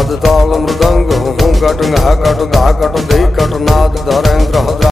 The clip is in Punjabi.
ਅਦ ਤਾਲ ਮ੍ਰਦੰਗ ਹੂੰ ਕਟ ਘਾ ਕਟ ਧਾ ਕਟ ਦੇ ਕਟ ਨਾਦ ਧਰੇਂਦਰ